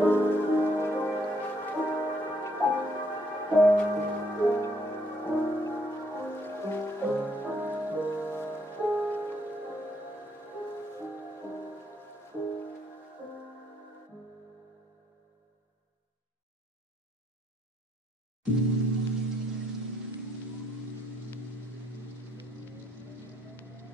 Música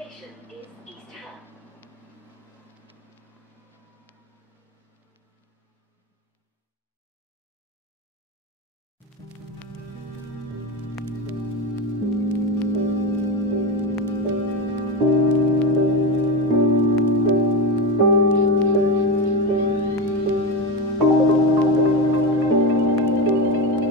station is East Ham.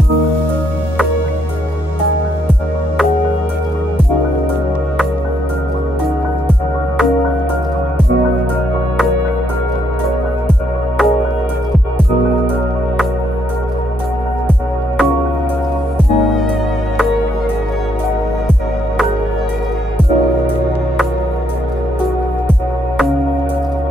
you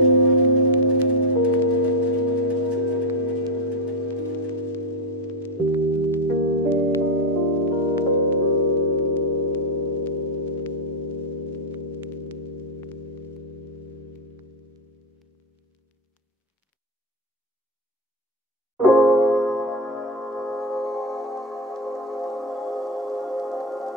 you